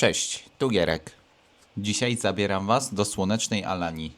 Cześć, tu Gierek. Dzisiaj zabieram Was do słonecznej Alanii.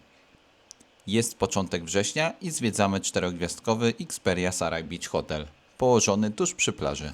Jest początek września i zwiedzamy czterogwiazdkowy Xperia Sarai Beach Hotel, położony tuż przy plaży.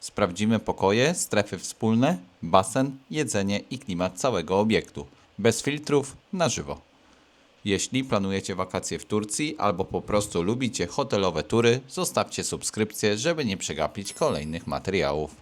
Sprawdzimy pokoje, strefy wspólne, basen, jedzenie i klimat całego obiektu, bez filtrów, na żywo. Jeśli planujecie wakacje w Turcji albo po prostu lubicie hotelowe tury, zostawcie subskrypcję, żeby nie przegapić kolejnych materiałów.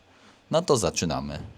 No to zaczynamy.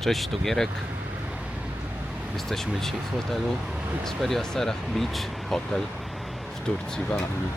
Cześć, tu Gierek. Jesteśmy dzisiaj w hotelu Xperia Sarah Beach Hotel w Turcji, w Alanii.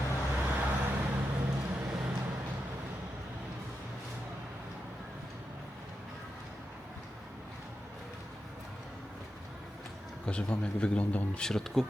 Pokażę Wam jak wygląda on w środku.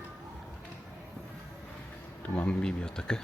Mamy bibliotekę.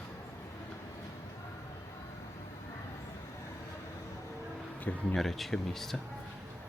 Takie w miarę ciche miejsce.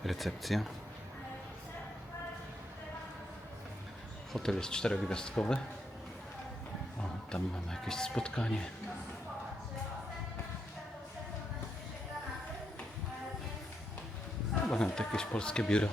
Recepcja. Hotel jest czterogwiazdkowy. O, tam mamy jakieś spotkanie. Chyba nawet jakieś polskie biuro.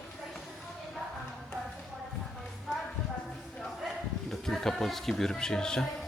Do kilka polskich biur przyjeżdża.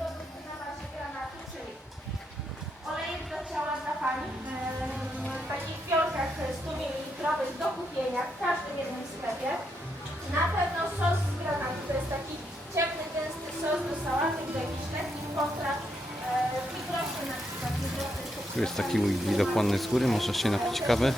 Tu jest taki widochłonny z góry, można się napić kawy.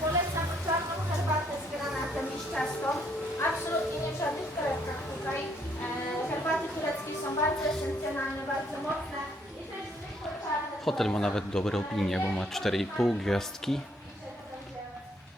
Polecam czarną herbatę z granatem. Absolutnie nie w żadnych torebkach tutaj. E, Herbaty tureckie są bardzo esencjonalne, bardzo mocne. Hotel ma nawet dobre opinie, bo ma 4,5 gwiazdki.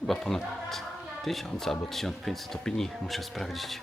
Chyba ponad 1000 albo 1500 opinii, muszę sprawdzić.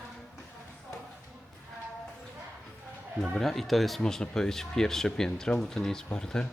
Dobra, i to jest można powiedzieć pierwsze piętro, bo to nie jest parter.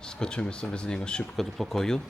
Skoczymy sobie z niego szybko do pokoju.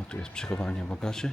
O, tu jest przechowanie bagaży.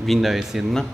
Winda jest jedna.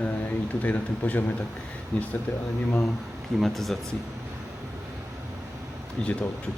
E, I tutaj na tym poziomie tak niestety, ale nie ma klimatyzacji. Idzie to odczuć.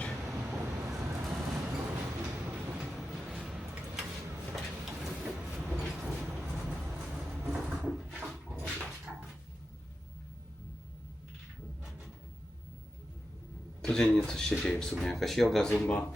Codziennie coś sumie, jakaś yoga, zumba.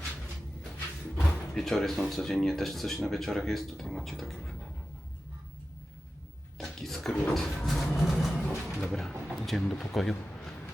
Wieczory są codziennie, też coś na wieczorach jest. Tutaj macie takie Taki skrót. Dobra, idziemy do pokoju.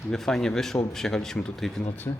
Gdy fajnie wyszło, przyjechaliśmy tutaj w nocy.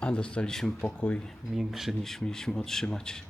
A dostaliśmy pokój większy niż mieliśmy otrzymać.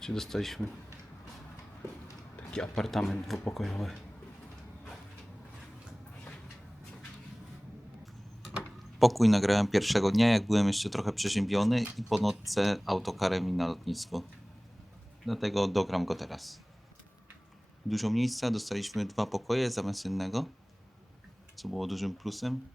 Czy dostaliśmy taki apartament dwupokojowy. Pokój nagrałem pierwszego dnia, jak byłem jeszcze trochę przeziębiony i po nocce autokarem i na lotnisku. Dlatego dogram go teraz. Dużo miejsca, dostaliśmy dwa pokoje zamiast jednego, co było dużym plusem.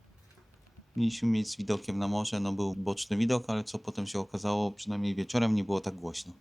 Mieliśmy mieć z widokiem na morze, no był boczny widok, ale co potem się okazało, przynajmniej wieczorem nie było tak głośno.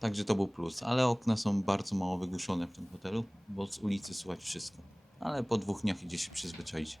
Także to był plus, ale okna są bardzo mało wygłuszone w tym hotelu, bo z ulicy słychać wszystko. Ale po dwóch dniach idzie się przyzwyczaić.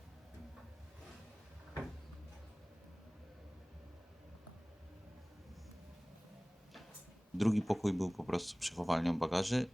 Drugi pokój był po prostu przechowalnią bagaży.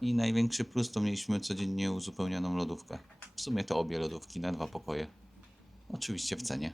I największy plus to mieliśmy codziennie uzupełnioną lodówkę. W sumie to obie lodówki na dwa pokoje. Oczywiście w cenie.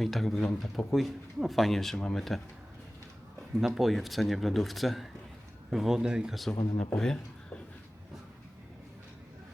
I tak wygląda pokój. No fajnie, że mamy te napoje w cenie w lodówce. Wodę i gazowane napoje.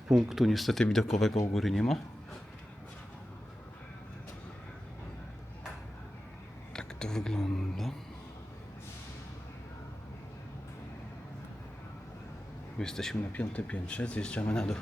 Punktu niestety widokowego u góry nie ma. Tak to wygląda. Jesteśmy na piątym piętrze, zjeżdżamy na dół.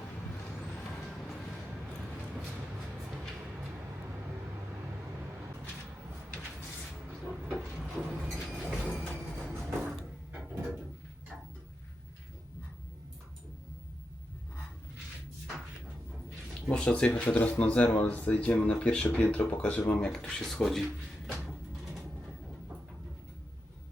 Można zjechać od razu na zero, ale zejdziemy na pierwsze piętro, pokażę wam jak tu się schodzi.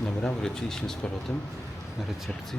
Dobra, wróciliśmy z powrotem na recepcję.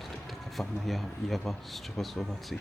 Tutaj taka fajna ja- jawa z Czechosłowacji.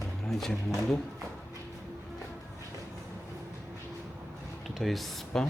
Dobra, idziemy na dół. Tutaj jest spa.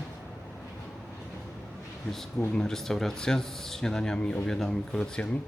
Jest główna restauracja z śniadaniami, obiadami, kolacjami.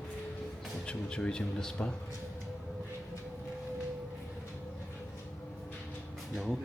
Zobaczymy, czy wyjdziemy do spa. No.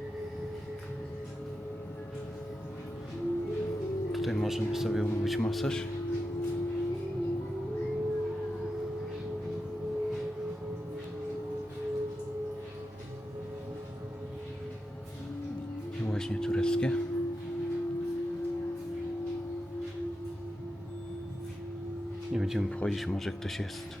Nie będziemy wchodzić, może ktoś jest.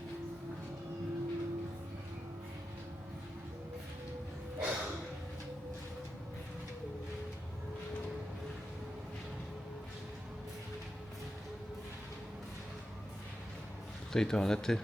Tutaj toalety.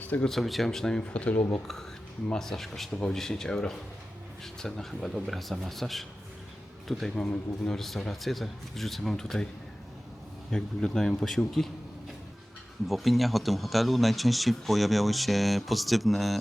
Z tego co widziałem, przynajmniej w hotelu obok masaż kosztował 10 euro. Cena chyba dobra za masaż. Tutaj mamy główną restaurację. Wrzucę wam tutaj jak wyglądają posiłki. W opiniach o tym hotelu najczęściej pojawiały się pozytywne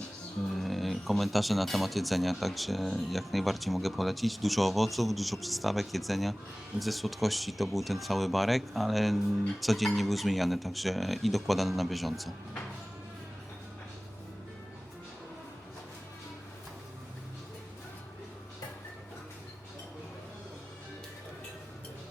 e, komentarze na temat jedzenia, także jak najbardziej mogę polecić. Dużo owoców, dużo przystawek jedzenia. Ze słodkości to był ten cały barek, ale codziennie był zmieniany, także i dokładany na bieżąco.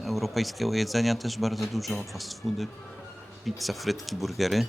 Europejskiego jedzenia też bardzo dużo, fast foody, pizza, frytki, burgery.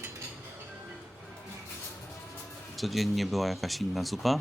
Codziennie była jakaś inna zupa.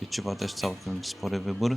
Pieczywa też całkiem spory wybór.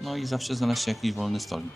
No i zawsze znalazł się jakiś wolny stolik.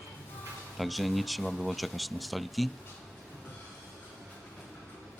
Także nie trzeba było czekać na stoliki.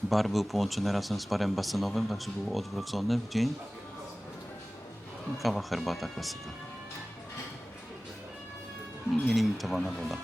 Bar był połączony razem z barem basenowym, także był odwrócony w dzień. Kawa, herbata, klasyka. I nielimitowana woda.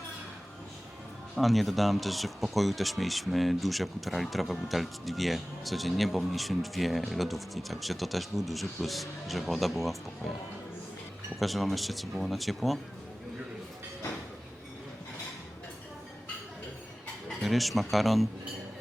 A nie dodałem też, że w pokoju też mieliśmy duże półtora litrowe butelki, dwie codziennie, bo mieliśmy dwie lodówki, także to też był duży plus, że woda była w pokoju. Pokażę wam jeszcze co było na ciepło. Ryż, makaron,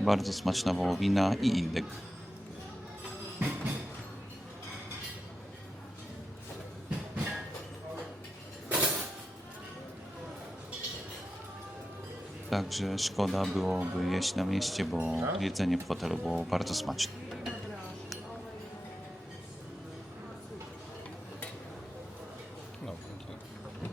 bardzo smaczna wołowina i indyk. Także szkoda byłoby jeść na mieście, bo jedzenie w hotelu było bardzo smaczne.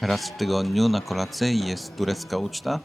Raz w tygodniu na kolację jest turecka uczta,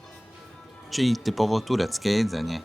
czyli typowo tureckie jedzenie.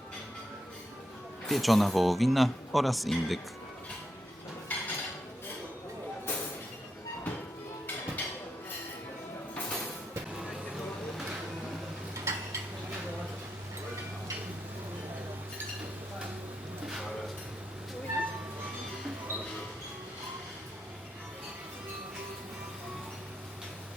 Pieczona wołowina oraz indyk.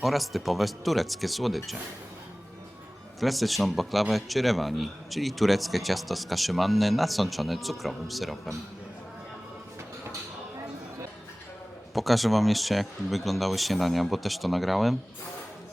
Oraz typowe tureckie słodycze. Klasyczną baklawę czy rewani, czyli tureckie ciasto z kaszy nasączone cukrowym syropem. Pokażę Wam jeszcze jak wyglądały śniadania, bo też to nagrałem.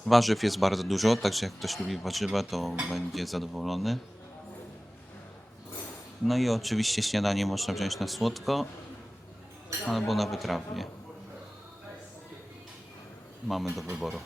Warzyw jest bardzo dużo, także jak ktoś lubi warzywa, to będzie zadowolony. No i oczywiście śniadanie można wziąć na słodko albo na wytrawnie. Mamy do wyboru.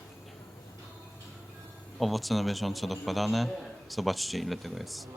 Owoce na bieżąco dokładane. Zobaczcie ile tego jest.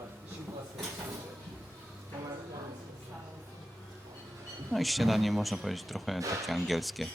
No i śniadanie można powiedzieć trochę takie angielskie.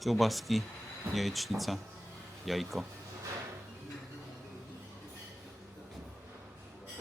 Kiełbaski, jajecznica, jajko.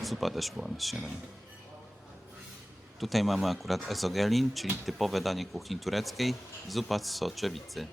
Zupa też była na śniadanie. Tutaj mamy akurat ezogelin, czyli typowe danie kuchni tureckiej. Zupa z soczewicy.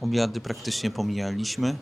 Obiady praktycznie pomijaliśmy.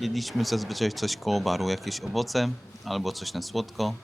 Jedliśmy zazwyczaj coś koło baru, jakieś owoce, albo coś na słodko,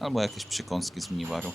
albo jakieś przykąski z minibaru.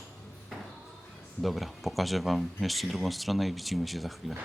Dobra, pokażę Wam jeszcze drugą stronę i widzimy się za chwilę.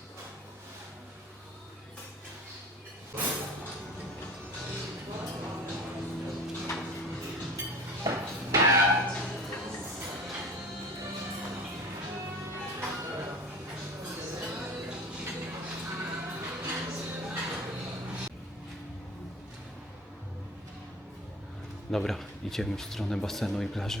Dobra, idziemy w stronę basenu i plaży.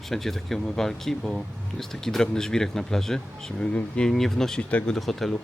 Wszędzie takie umywalki, bo jest taki drobny żwirek na plaży, żeby nie, nie wnosić tego do hotelu.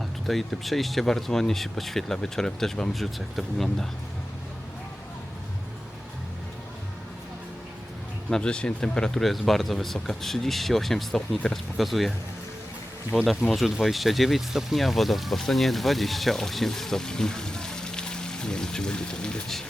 A tutaj te przejście bardzo ładnie się podświetla wieczorem, też Wam wrzucę jak to wygląda. Na wrzesień temperatura jest bardzo wysoka, 38 stopni teraz pokazuje. Woda w morzu 29 stopni, a woda w basenie 28 stopni. Nie wiem czy będzie to widać.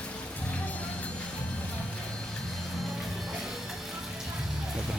Dobra.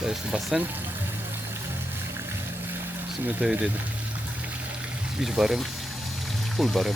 To jest basen. W sumie to jedyny. Z barem, z pool barem.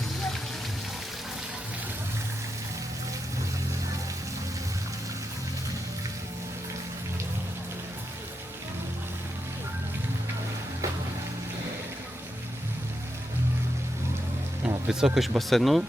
Wysokość basenu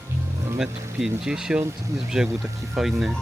1,50 m i z brzegu taki fajny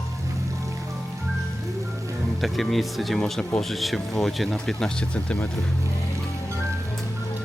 takie miejsce, gdzie można położyć się w wodzie na 15 cm.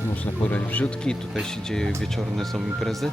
Można pograć wrzutki, tutaj się dzieje wieczorne są imprezy.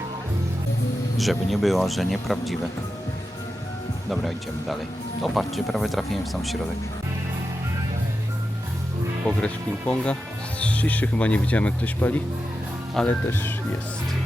Żeby nie było, że nieprawdziwe. Dobra, idziemy dalej. O, patrzcie, prawie trafiłem w sam środek. Pograć w ping-ponga. Z ciszy chyba nie widziałem jak ktoś pali, ale też jest.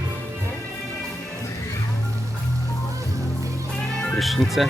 Prysznice.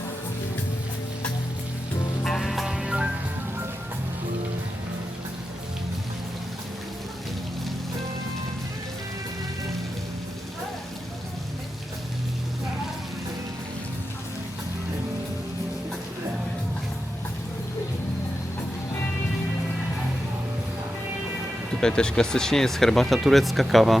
Tutaj też klasycznie jest herbata turecka, kawa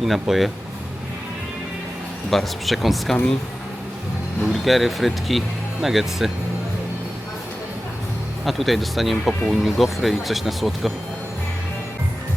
i napoje. Bar z przekąskami, burgery, frytki, nuggetsy. A tutaj dostaniemy po południu gofry i coś na słodko.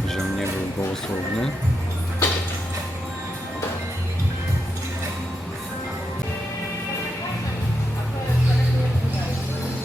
Żebym nie był gołosłowny.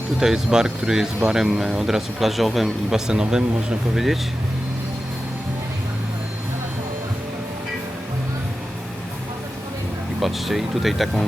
Tutaj jest bar, który jest barem od razu plażowym i basenowym, można powiedzieć. Patrzcie, i tutaj taką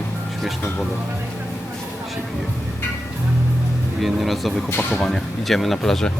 śmieszną wodę. się pije. W jednorazowych opakowaniach. Idziemy na plażę.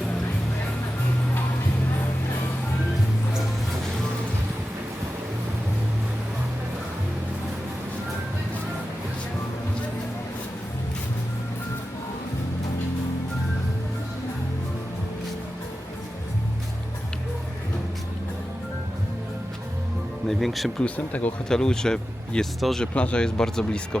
Największym plusem tego hotelu że jest to, że plaża jest bardzo blisko.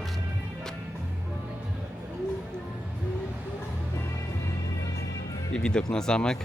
I widok na zamek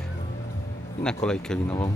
i na kolejkę linową.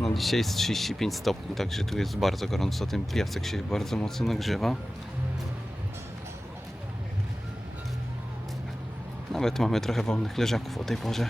No dzisiaj jest 35 stopni, także tu jest bardzo gorąco. Ten piasek się bardzo mocno nagrzewa. Nawet mamy trochę wolnych leżaków o tej porze.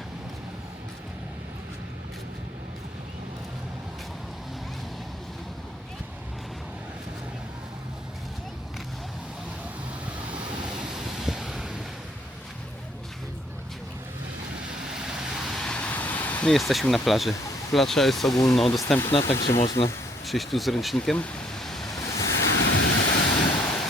My jesteśmy na plaży. Plaża jest ogólnodostępna, także można przyjść tu z ręcznikiem.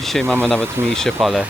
Dzisiaj mamy nawet mniejsze fale.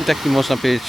I taki można powiedzieć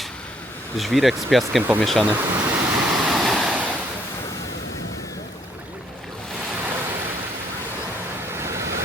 żwirek z piaskiem pomieszany.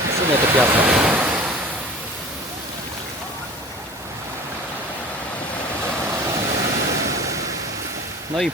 W sumie to piasek.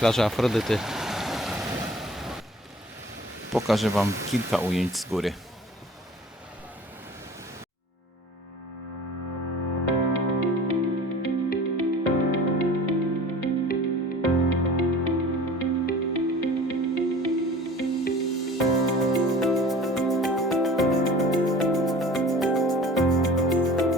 Plaża Afrodyty. Pokażę Wam kilka ujęć z góry.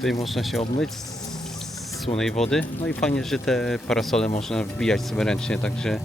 Tutaj można się obmyć z słonej wody. No i fajnie, że te parasole można wbijać sobie ręcznie, także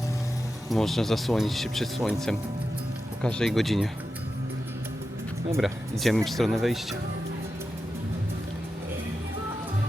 można zasłonić się przed słońcem o każdej godzinie. Dobra, idziemy w stronę wejścia.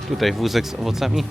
Tutaj wózek z owocami.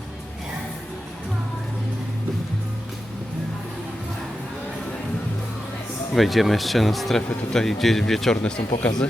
Wejdziemy jeszcze na strefę tutaj, gdzie wieczorne są pokazy.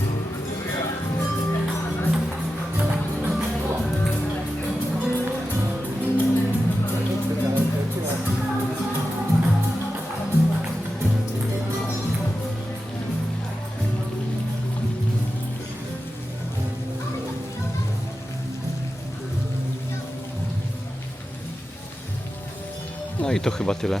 To chyba tyle.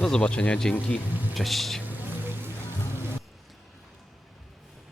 Do zobaczenia, dzięki, cześć.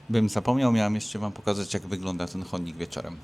Bym zapomniał, miałem jeszcze Wam pokazać, jak wygląda ten chodnik wieczorem.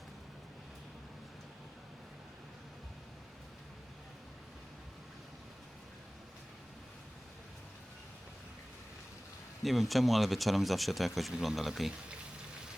Nie wiem czemu, ale wieczorem zawsze to jakoś wygląda lepiej.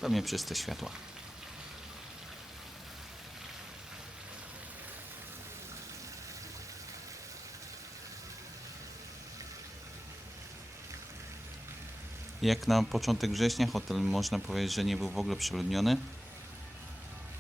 Pewnie przez te światła. Jak na początek września hotel można powiedzieć, że nie był w ogóle przeludniony.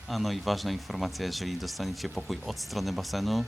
A no i ważna informacja, jeżeli dostaniecie pokój od strony basenu,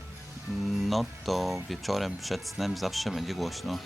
no to wieczorem przed snem zawsze będzie głośno.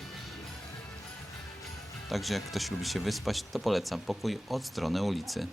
Także jak ktoś lubi się wyspać, to polecam pokój od strony ulicy,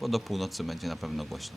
bo do północy będzie na pewno głośno.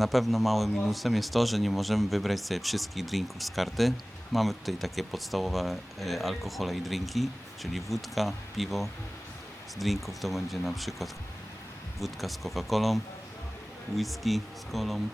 Na pewno małym minusem jest to, że nie możemy wybrać sobie wszystkich drinków z karty. Mamy tutaj takie podstawowe e, alkohole i drinki, czyli wódka, piwo. Z drinków to będzie na przykład wódka z Coca-Colą, whisky z kolą,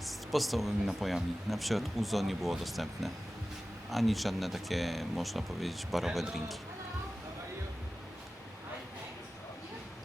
z podstawowymi napojami. Na przykład Uzo nie było dostępne, ani żadne takie, można powiedzieć, barowe drinki.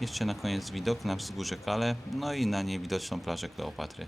Jeszcze na koniec widok na wzgórze Kale, no i na niej widoczną plażę Kleopatry.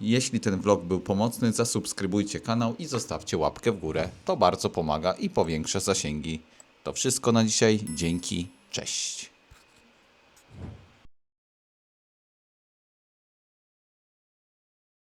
Jeśli ten vlog był pomocny, zasubskrybujcie kanał i zostawcie łapkę w górę. To bardzo pomaga i powiększa zasięgi. To wszystko na dzisiaj. Dzięki. Cześć.